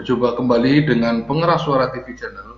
Berjumpa kembali dengan pengeras suara TV channel.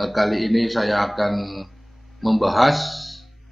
Eh, kali ini saya akan membahas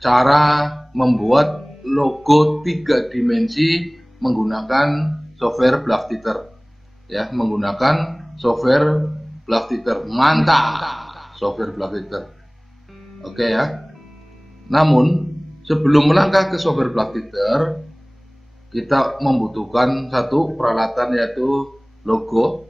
cara membuat logo tiga dimensi menggunakan software Blaftitter. Ya, menggunakan software Blaftitter. Mantap. Software Blaftitter. Oke ya. Namun sebelum melangkah ke software Blaftitter, kita membutuhkan satu peralatan yaitu logo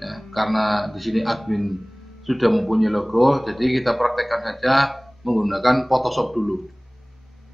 ya, karena di sini admin sudah mempunyai logo jadi kita praktekkan saja menggunakan Photoshop dulu.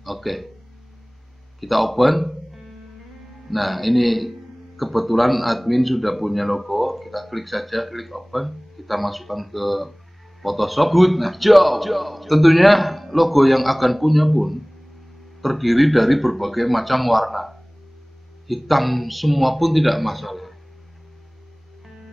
Oke kita open. Nah ini kebetulan admin sudah punya logo kita klik saja klik open kita masukkan ke Photoshop. Good. Nah jauh. Tentunya logo yang akan punya pun terdiri dari berbagai macam warna. Hitam semua pun tidak masalah.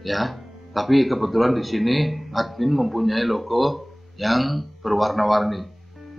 Ya, tapi kebetulan di sini admin mempunyai logo yang berwarna-warni.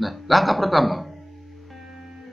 Nah, langkah pertama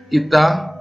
kita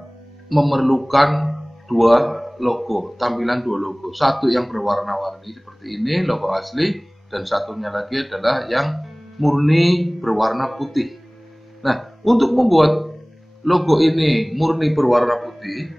memerlukan dua logo, tampilan dua logo. Satu yang berwarna-warni seperti ini, logo asli, dan satunya lagi adalah yang murni berwarna putih. Nah, untuk membuat logo ini murni berwarna putih,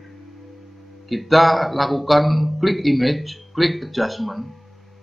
kita lakukan klik image, klik adjustment,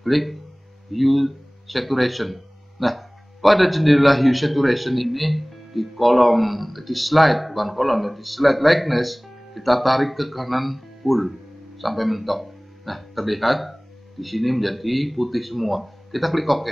klik hue saturation. Nah, pada jendela hue saturation ini di kolom di slide bukan kolom ya di slide likeness kita tarik ke kanan full sampai mentok. Nah, terlihat di sini menjadi putih semua. Kita klik OK.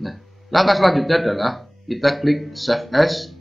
Nah, langkah selanjutnya adalah kita klik save as.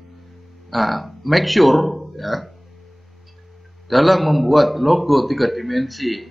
Nah, make sure ya dalam membuat logo tiga dimensi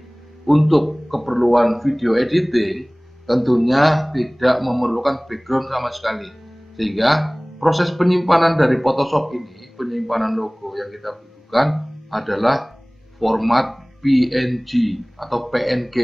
untuk keperluan video editing tentunya tidak memerlukan background sama sekali. Sehingga proses penyimpanan dari Photoshop ini penyimpanan logo yang kita butuhkan adalah format PNG atau PNG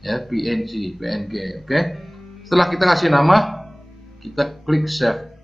ya PNG PNG oke? Setelah kita kasih nama kita klik save.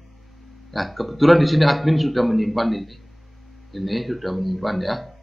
Nah kebetulan di sini admin sudah menyimpan ini. Ini sudah menyimpan ya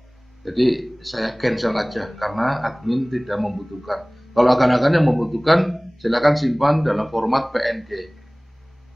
jadi saya cancel aja karena admin tidak membutuhkan. Kalau akan-akan yang membutuhkan silakan simpan dalam format PNG.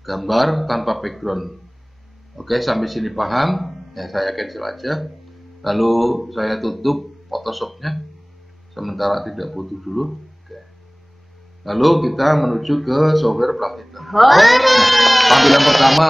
Gambar tanpa background. Oke, sampai sini paham? Ya, saya cancel aja. Lalu saya tutup Photoshopnya. Sementara tidak butuh dulu. Oke. Lalu kita menuju ke software Plugin. Nah, tampilan pertama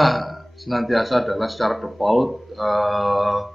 senantiasa adalah secara default uh,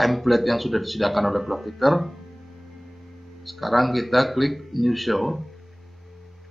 template yang sudah disediakan oleh Blogfitter. Sekarang kita klik New Show.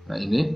Nah ini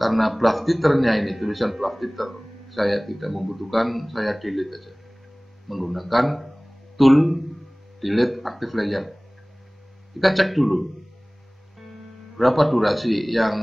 karena Blogfitternya ini tulisan Blogfitter saya tidak membutuhkan, saya delete aja menggunakan tool delete active layer. Kita cek dulu berapa durasi yang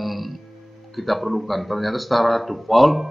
kita perlukan. Ternyata secara default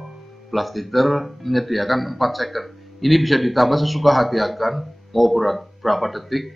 Blogfitter menyediakan 4 second ini bisa ditambah sesuka hati akan mau berapa detik,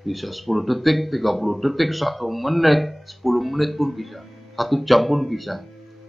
bisa 10 detik, 30 detik, 1 menit, 10 menit pun bisa, 1 jam pun bisa.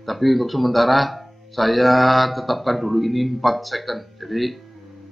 Tapi untuk sementara saya tetapkan dulu ini 4 second, jadi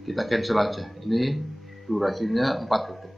kita cancel aja. Ini durasinya 4 detik.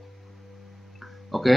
Oke,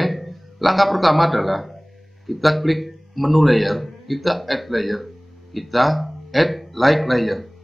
langkah pertama adalah kita klik menu layer, kita add layer, kita add like layer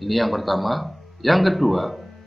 ini yang pertama. Yang kedua,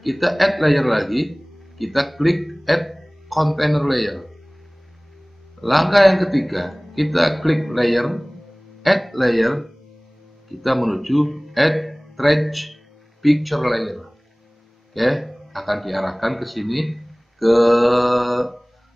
kita add layer lagi, kita klik add container layer. Langkah yang ketiga, kita klik layer, add layer, kita menuju add trace picture layer. Oke, akan diarahkan ke sini ke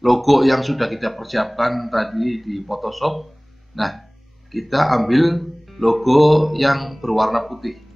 logo yang sudah kita persiapkan tadi di Photoshop. Nah, kita ambil logo yang berwarna putih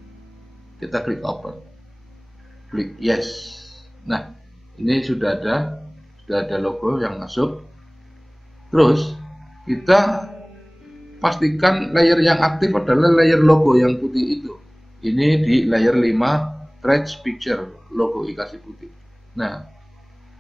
kita klik open. Klik yes. Nah ini sudah ada sudah ada logo yang masuk. Terus kita pastikan layer yang aktif adalah layer logo yang putih itu. Ini di layer 5 trace picture logo ikasi putih. Nah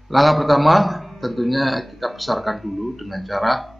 langkah pertama tentunya kita besarkan dulu dengan cara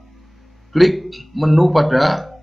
klik menu pada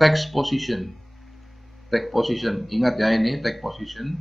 text position tag position. Ingat ya ini tag position.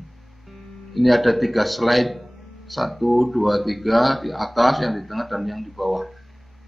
Ini ada tiga slide. Satu dua tiga di atas yang di tengah dan yang di bawah.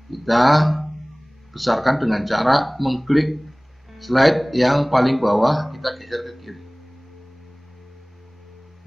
Kita besarkan dengan cara mengklik slide yang paling bawah kita geser ke kiri.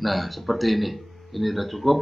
Nah seperti ini. Ini sudah cukup.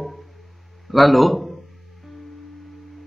Lalu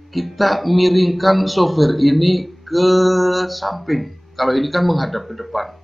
kita miringkan software ini ke samping. Kalau ini kan menghadap ke depan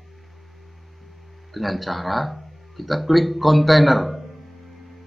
dengan cara kita klik container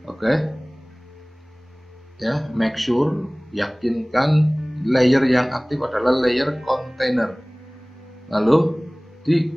oke? Okay. ya make sure yakinkan layer yang aktif adalah layer container. Lalu di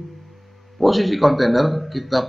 posisi container kita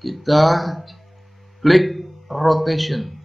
kita klik rotation.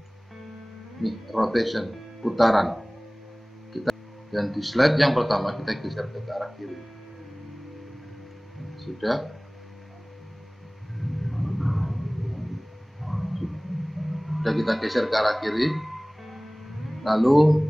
Nih rotation putaran. Kita dan di slide. Yang pertama kita geser ke arah kiri. Sudah sudah kita geser ke arah kiri. Lalu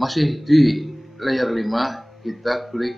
masih di layer 5 kita klik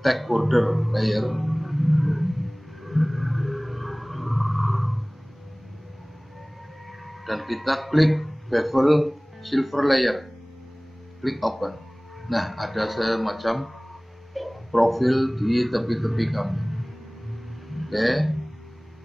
tag border layer. Dan kita klik bevel silver layer. Klik open. Nah ada semacam profil di tepi-tepi kamu oke.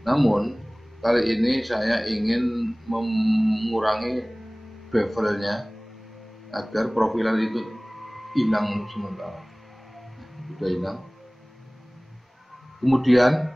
Namun kali ini saya ingin mengurangi bevelnya agar profilan itu hilang sementara. Sudah hilang. Kemudian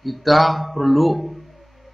kita perlu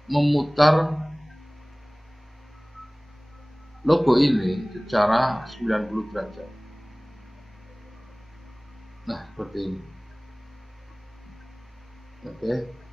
memutar logo ini secara 90 derajat. Nah seperti ini. Oke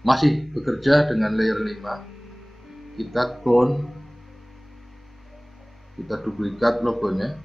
masih bekerja dengan layer 5 kita clone kita duplikat logonya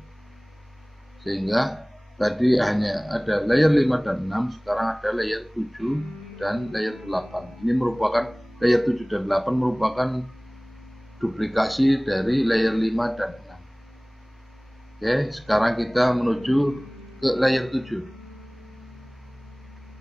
sehingga tadi hanya ada layer 5 dan 6 sekarang ada layer 7 dan layer 8 ini merupakan layer 7 dan 8 merupakan duplikasi dari layer 5 dan 6 oke sekarang kita menuju ke layer 7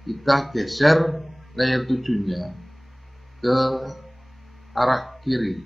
kita geser layer tujuhnya ke arah kiri.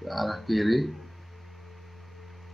Ke arah kiri.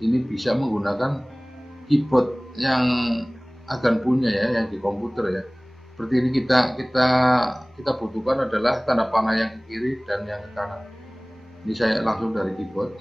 Ini bisa menggunakan keyboard yang akan punya ya yang di komputer ya. Seperti ini kita kita kita butuhkan adalah tanda panah yang ke kiri dan yang ke kanan. Ini saya langsung dari keyboard.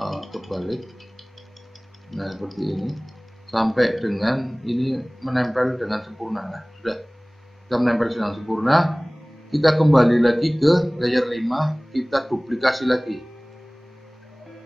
Uh, kebalik nah seperti ini. Sampai dengan ini menempel dengan sempurna. Nah sudah. Kita menempel dengan sempurna. Kita kembali lagi ke layer 5 kita duplikasi lagi.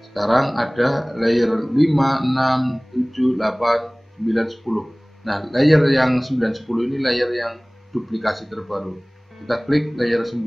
Sekarang ada layer 5 6 7 8 9 10 nah layer yang 9 10 ini layer yang duplikasi terbaru. Kita klik layer 9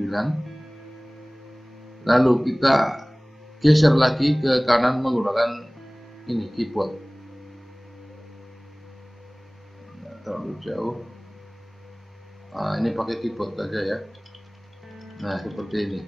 lalu kita geser lagi ke kanan menggunakan ini keyboard. Nggak terlalu jauh. Nah, ini pakai keyboard saja ya. Nah seperti ini.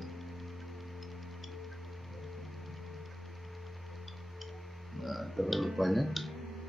Nah terlalu banyak.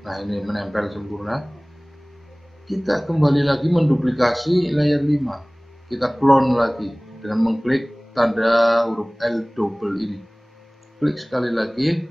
Nah ini menempel sempurna. Kita kembali lagi menduplikasi layer 5 kita clone lagi dengan mengklik tanda huruf L double ini. Klik sekali lagi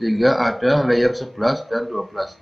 sehingga ada layer 11 dan 12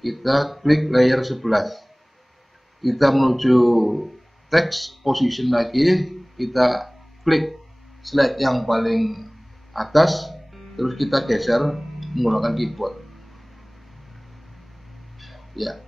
kita klik layer 11 kita menuju text position lagi. Kita klik slide yang paling atas. Terus kita geser menggunakan keyboard. Ya.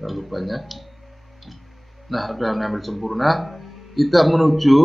Terlalu banyak nah sudah mengambil sempurna. Kita menuju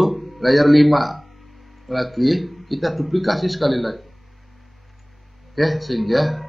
layer 5 lagi kita duplikasi sekali lagi. Oke sehingga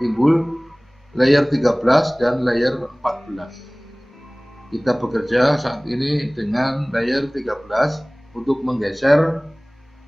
timbul layer 13 dan layer 14 kita bekerja saat ini dengan layer 13 untuk menggeser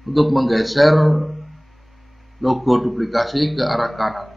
untuk menggeser logo duplikasi ke arah kanan.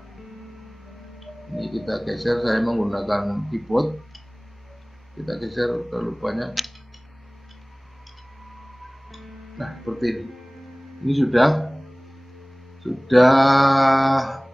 Ini kita geser saya menggunakan keyboard. Kita geser terlalu banyak. Nah, seperti ini. Ini sudah sudah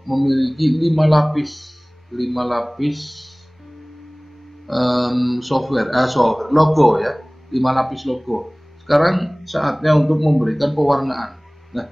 memiliki lima lapis, lima lapis um, software, uh, software logo ya, lima lapis logo. Sekarang saatnya untuk memberikan pewarnaan. Nah,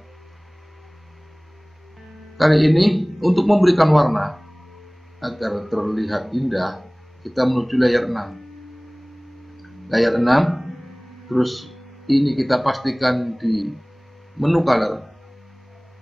kali ini untuk memberikan warna agar terlihat indah, kita menuju layer 6. Layer 6, terus ini kita pastikan di menu color.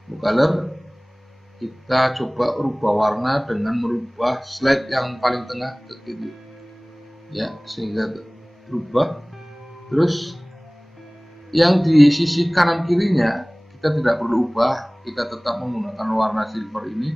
Menu color, kita coba rubah warna dengan merubah slide yang paling tengah ke kiri. Ya sehingga berubah. Terus yang di sisi kanan kirinya kita tidak perlu ubah. Kita tetap menggunakan warna silver ini.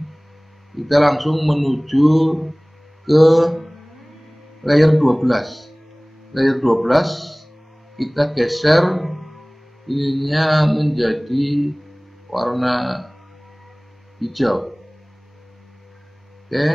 Kita langsung menuju ke layer 12 layer 12 kita geser ininya menjadi warna hijau. Oke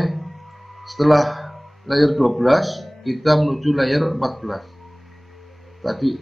setelah layer 12 kita menuju layer 14 tadi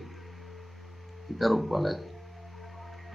kita rubah lagi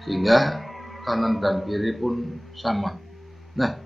sehingga kanan dan kiri pun sama. Nah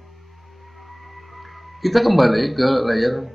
kita kembali ke layer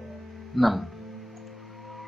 6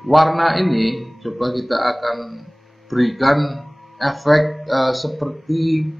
warna ini coba kita akan berikan efek uh, seperti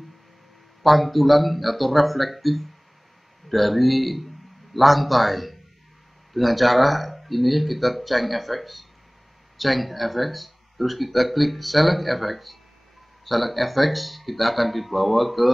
pantulan atau reflektif dari lantai. Dengan cara ini kita change effects change effects terus kita klik select effects. Select effects kita akan dibawa ke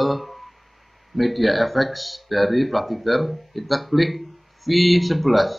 media effects dari Platider kita klik V11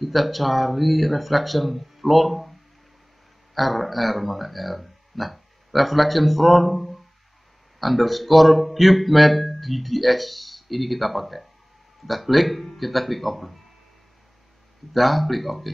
kita cari reflection floor RR mana R reflection floor underscore cube matte DDS ini kita pakai. Kita klik kita klik open. Kita klik OK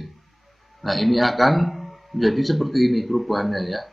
nah ini akan menjadi seperti ini perubahannya ya.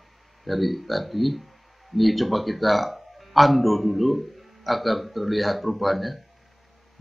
Dari tadi ini coba kita undo dulu agar terlihat perubahannya.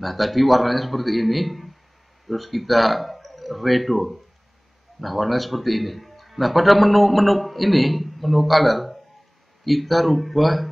Nah tadi warnanya seperti ini. Terus kita redo. Nah warnanya seperti ini. Nah pada menu menu ini menu color kita rubah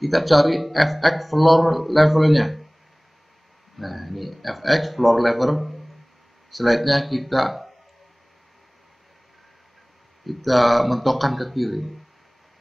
kita cari FX floor levelnya nah ini FX floor level slide-nya kita kita mentokkan ke kiri.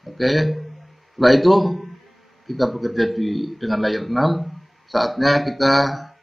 Oke. Setelah itu kita bekerja di dengan layer 6, saatnya kita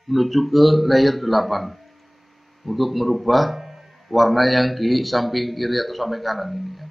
menuju ke layer 8 untuk merubah warna yang di samping kiri atau samping kanan ini ya.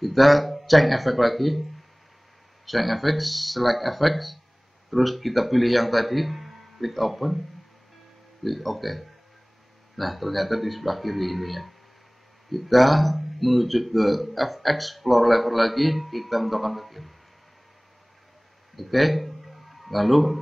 Kita change effect lagi. Change effect, select effect, terus kita pilih yang tadi, klik open, klik OK. Nah, ternyata di sebelah kiri ini ya. Kita menuju ke FX floor level lagi, kita mentokkan ke kiri. Oke. Lalu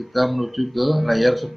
kita menuju ke layar 10.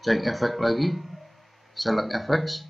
Change effect lagi. Select effects.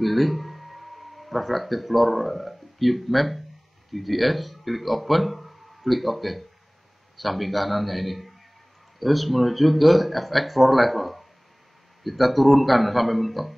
Pilih reflective floor eh, cube map DDS, klik open, klik OK. Samping kanannya ini. Terus menuju ke FX floor level. Kita turunkan sampai mentok.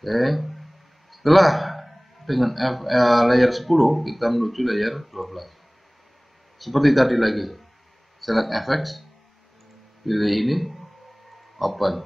Oke. Setelah dengan F, eh, layer 10 kita menuju layer 12 seperti tadi lagi. Select FX pilih ini open.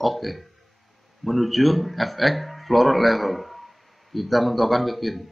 Oke menuju FX floor level. Kita mentokkan ke kiri.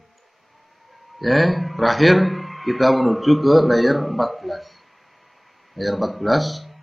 Oke terakhir kita menuju ke layer 14 layer 14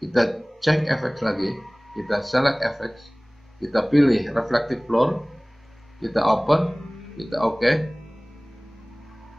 kita cek efek lagi. Kita select effects kita pilih reflective floor. Kita open. Kita oke. Okay.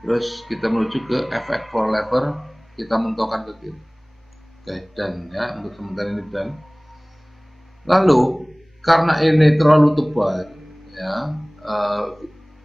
terus kita menuju ke efek floor lever kita mentokkan ke kiri. Oke okay, dan ya. Untuk sementara ini dan lalu karena ini terlalu tebal ya uh,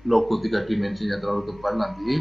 logo tiga dimensinya terlalu tebal nanti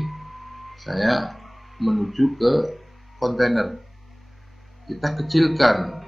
saya menuju ke kontainer. Kita kecilkan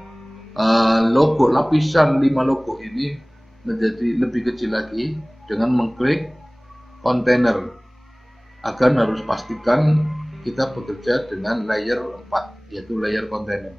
uh, logo lapisan 5 logo ini menjadi lebih kecil lagi dengan mengklik kontainer. Agar harus pastikan kita bekerja dengan layer 4 yaitu layer kontainer.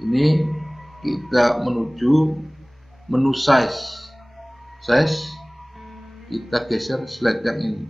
Ini kita menuju menu size size kita geser slide yang ini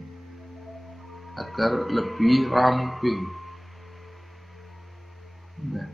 agar lebih ramping. Nah.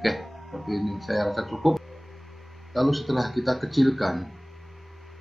Oke seperti ini saya rasa cukup. Lalu setelah kita kecilkan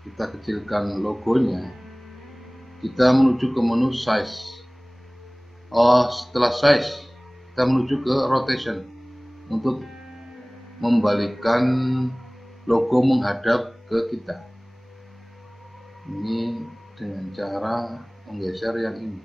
kita kecilkan logonya kita menuju ke menu size. Oh setelah size kita menuju ke rotation untuk membalikkan logo menghadap ke kita. Ini dengan cara menggeser yang ini.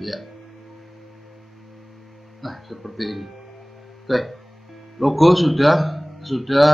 Ya. Nah seperti ini. Oke logo sudah sudah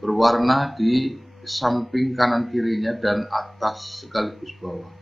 berwarna di samping kanan kirinya dan atas sekaligus bawah.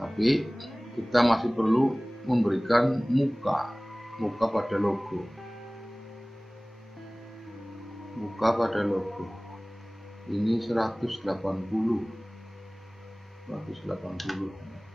Tapi kita masih perlu memberikan muka muka pada logo. Muka pada logo. Ini 180 180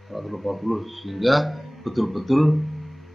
180 sehingga betul-betul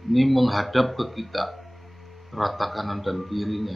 ini menghadap ke kita rata kanan dan kirinya.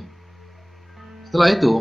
Setelah itu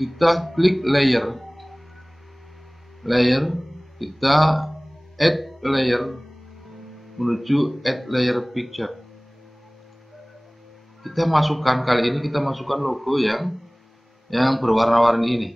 kita klik layer. Layer kita add layer menuju add layer picture. Kita masukkan kali ini kita masukkan logo yang yang berwarna-warni ini.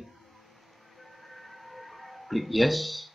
Klik yes.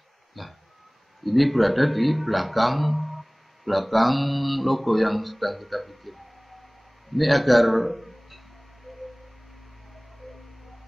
Ini berada di belakang belakang logo yang sedang kita bikin. Ini agar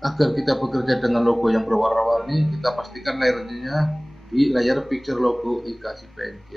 agar kita bekerja dengan logo yang berwarna-warni kita pastikan layernya di layer picture logo IKC PNG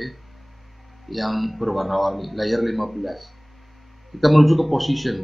yang berwarna-warni layer 15 kita menuju ke position.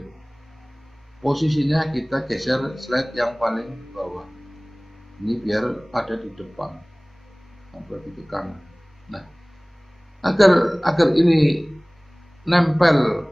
Posisinya kita geser slide yang paling bawah. Ini biar ada di depan. Berarti ke kanan. Nah agar agar ini nempel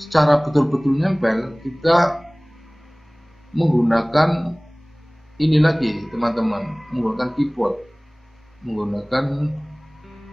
secara betul-betul nempel kita menggunakan ini lagi teman-teman. Menggunakan keyboard. Menggunakan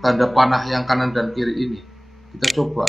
tanda panah yang kanan dan kiri ini. Kita coba.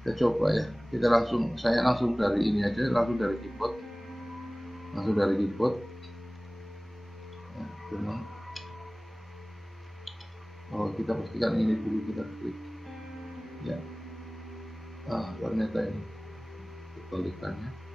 Kita coba ya. Kita langsung saya langsung dari ini aja langsung dari keyboard. Masuk dari keyboard. Ya, oh kita pastikan ini dulu kita klik. Ya. Ah ternyata ini. Kebalikannya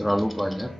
terlalu banyak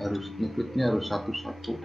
harus ngikutnya harus satu-satu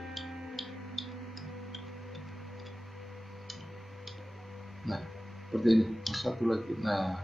Nah, seperti ini. Satu lagi. Nah,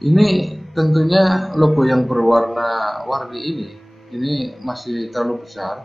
ini tentunya logo yang berwarna-warni ini, ini masih terlalu besar.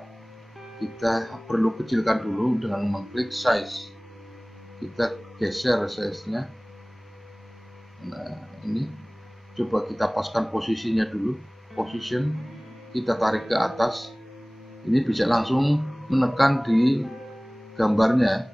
Kita perlu kecilkan dulu dengan mengklik size. Kita geser size-nya. Nah, ini coba kita paskan posisinya dulu. Position, kita tarik ke atas. Ini bisa langsung menekan di gambarnya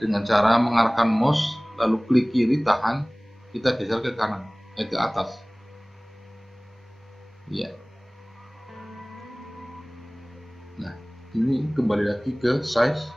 dengan cara mengarahkan mouse lalu klik kiri tahan. Kita geser ke kanan eh ke atas. Ya nah ini kembali lagi ke size.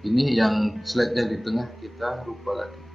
Ini yang slide nya di tengah kita rubah lagi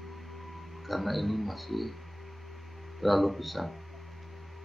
karena ini masih terlalu besar.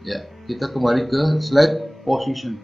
Ya kita kembali ke slide position.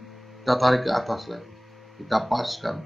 Kita tarik ke atas lagi kita paskan.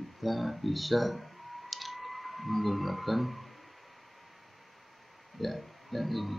Kita bisa menggunakan ya yang ini.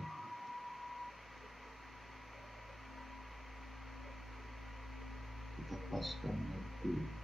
Kita paskan lagi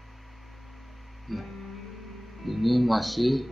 nah ini masih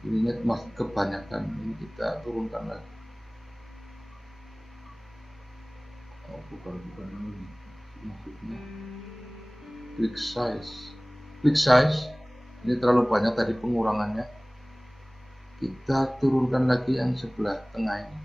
ini masih kebanyakan. Ini kita turunkan lagi. Oh bukan bukan ini maksudnya klik size. Big size? Ini terlalu banyak tadi pengurangannya. Kita turunkan lagi yang sebelah tengah ini.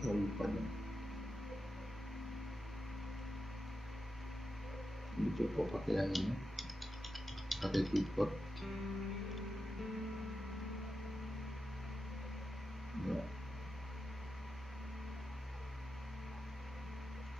Terlalu banyak ini coba pakai yang ini? Pakai keyboard. Ya.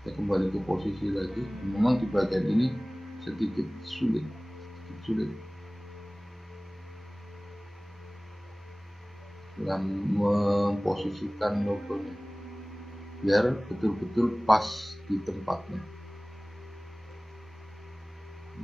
kita kembali ke posisi lagi. Memang di bagian ini sedikit sulit. Sulit. Dalam memposisikan logonya. Biar betul-betul pas di tempatnya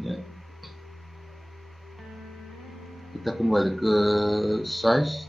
ya. kita kembali ke size.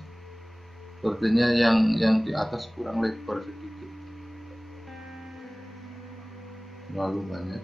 Sepertinya yang yang di atas kurang lebar sedikit. Terlalu banyak.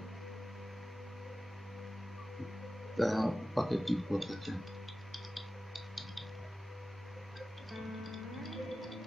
Kita pakai keyboard aja.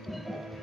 ya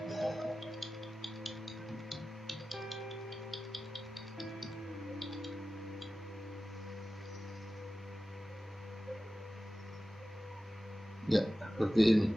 seperti ini.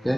Oke.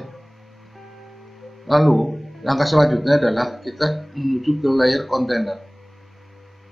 Lalu langkah selanjutnya adalah kita menuju ke layer container.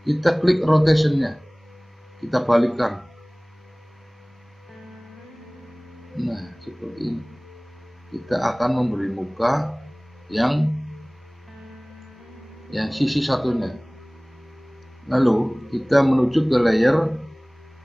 Kita klik rotationnya. Kita balikkan. Nah seperti ini. Kita akan memberi muka yang yang sisi satunya Lalu kita menuju ke layer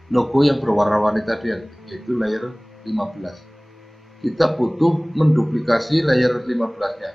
logo yang berwarna-warni tadi yaitu layer 15. Kita butuh menduplikasi layer 15-nya.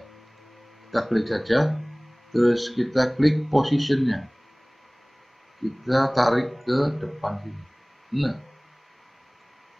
Kita klik saja, terus kita klik positionnya. Kita tarik ke depan sini. Nah,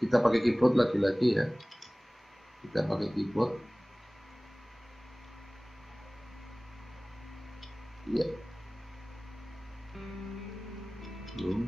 kita pakai keyboard lagi-lagi ya. Kita pakai keyboard. Ya, belum.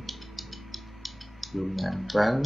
Belum nempel.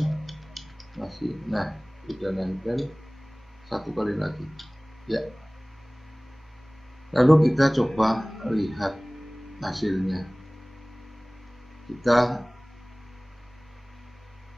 Masih. Nah sudah nempel. Satu kali lagi. Ya. Lalu kita coba lihat hasilnya. Kita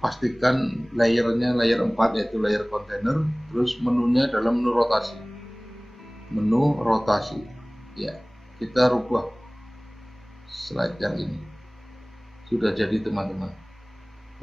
pastikan layernya layer 4 yaitu layer container. Terus menunya dalam menu rotasi. Menu rotasi. Ya kita rubah slide yang ini sudah jadi teman-teman.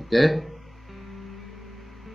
Oke?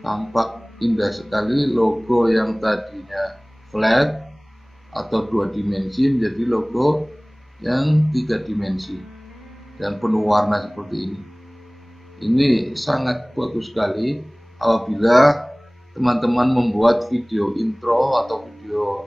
Tampak indah sekali logo yang tadinya flat atau dua dimensi menjadi logo yang tiga dimensi dan penuh warna seperti ini. Ini sangat bagus sekali apabila teman-teman membuat video intro atau video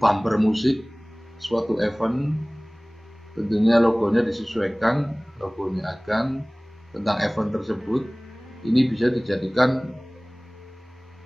bumper musik suatu event tentunya logonya disesuaikan logonya akan tentang event tersebut ini bisa dijadikan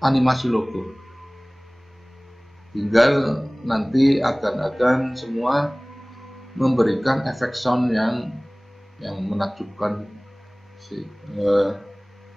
animasi logo tinggal nanti akan-akan semua memberikan efek sound yang yang menakjubkan sih eh,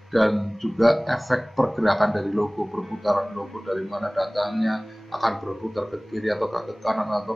dan juga efek pergerakan dari logo perputaran logo dari mana datangnya akan berputar ke kiri atau ke kanan atau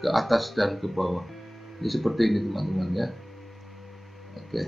ke atas dan ke bawah ini seperti ini teman-teman ya. Oke.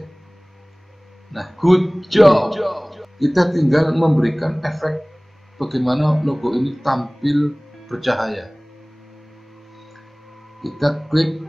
Nah, good job. Kita tinggal memberikan efek bagaimana logo ini tampil bercahaya. Kita klik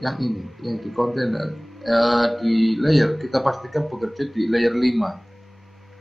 yang ini, yang di kontainer, eh, di layer, kita pastikan bekerja di layer 5.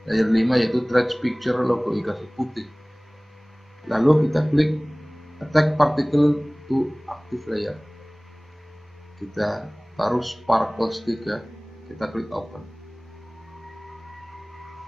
Layer 5 yaitu Trace Picture logo IKC putih. Lalu kita klik Attack Particle to Active Layer kita taruh sparkles 3 kita klik open.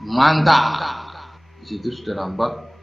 Mantap! Di situ sudah nampak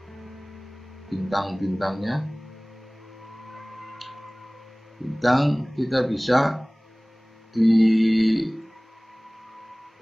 bintang-bintangnya. Bintang kita bisa di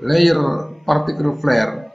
layer particle flare.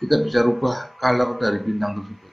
Kita bisa rubah color dari bintang tersebut.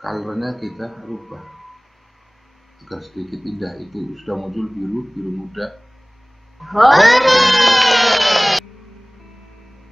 Colornya kita rubah agar sedikit indah. Itu sudah muncul biru biru muda.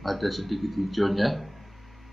Ada sedikit hijaunya.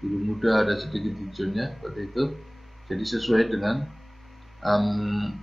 Biru muda ada sedikit hijaunya. Seperti itu. Jadi sesuai dengan um,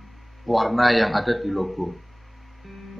warna yang ada di logo.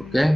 Oke? Okay?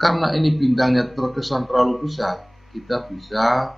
karena ini bintangnya terkesan terlalu besar kita bisa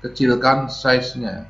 kecilkan size nya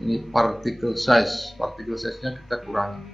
ini particle size. Particle size nya kita kurangi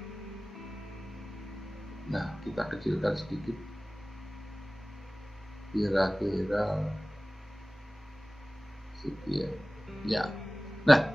Nah, kita kecilkan sedikit. Kira-kira sekian. Ya. Nah,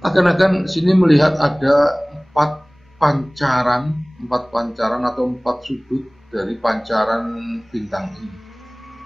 akan-akan sini melihat ada empat pancaran, empat pancaran atau empat sudut dari pancaran bintang ini.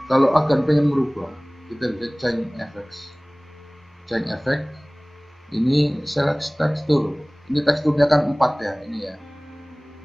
Kalau akan pengen merubah, kita bisa change effects. Change effect. Ini select tekstur. Ini teksturnya kan empat ya, ini ya.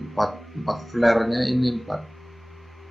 Empat, empat flare-nya ini empat.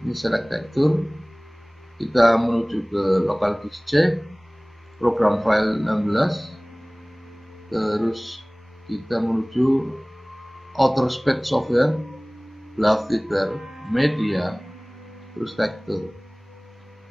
Ini select tekstur. Kita menuju ke local disk C, program file 16. Terus kita menuju outer space software, Bluff media, terus tekstur.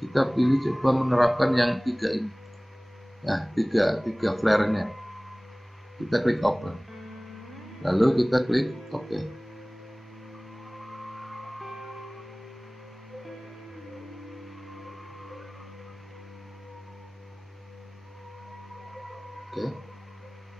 Kita pilih coba menerapkan yang tiga ini. Nah, tiga, tiga flare-nya. Kita klik open. Lalu kita klik OK.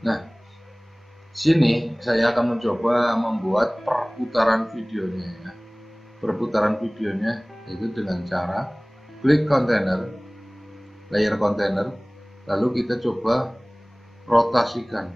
Nah, sini saya akan mencoba membuat perputaran videonya ya. Perputaran videonya itu dengan cara klik kontainer layer kontainer lalu kita coba rotasikan.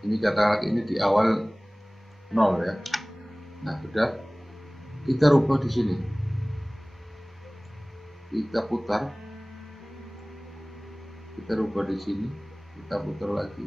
Ini katakanlah ini di awal nol ya. Nah sudah. Kita rubah di sini. Kita putar. Kita rubah di sini kita putar lagi.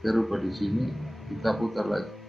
Kita rubah di sini kita putar lagi.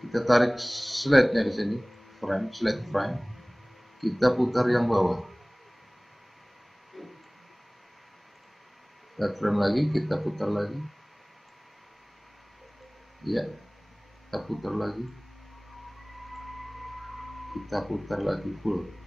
Kita tarik slide-nya di sini frame slide frame. Kita putar yang bawah. Slide frame lagi kita putar lagi. Ya kita putar lagi. Kita putar lagi full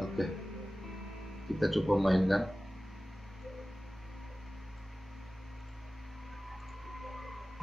oke kita coba mainkan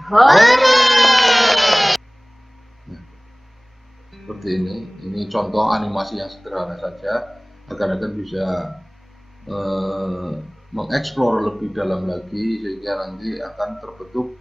Hore! seperti ini ini contoh animasi yang sederhana saja agar akan bisa eh, mengeksplor lebih dalam lagi sehingga nanti akan terbentuk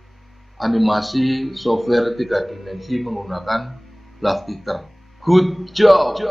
animasi software tiga dimensi menggunakan Blafter. Good job.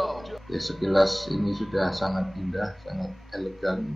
Ya sekilas ini sudah sangat indah, sangat elegan.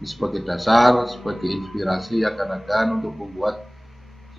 Ini sebagai dasar, sebagai inspirasi akan-akan untuk membuat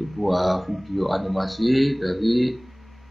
sebuah video animasi dari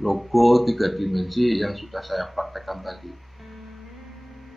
logo tiga dimensi yang sudah saya praktekkan tadi.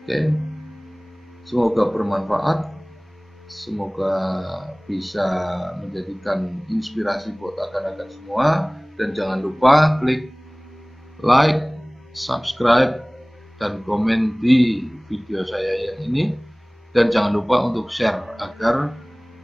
Oke, semoga bermanfaat, semoga bisa menjadikan inspirasi buat akan-akan semua, dan jangan lupa klik like, subscribe, dan komen di video saya yang ini, dan jangan lupa untuk share agar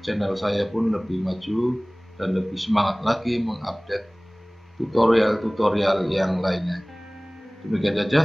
channel saya pun lebih maju dan lebih semangat lagi mengupdate tutorial-tutorial yang lainnya. Demikian saja.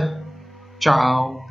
Ciao.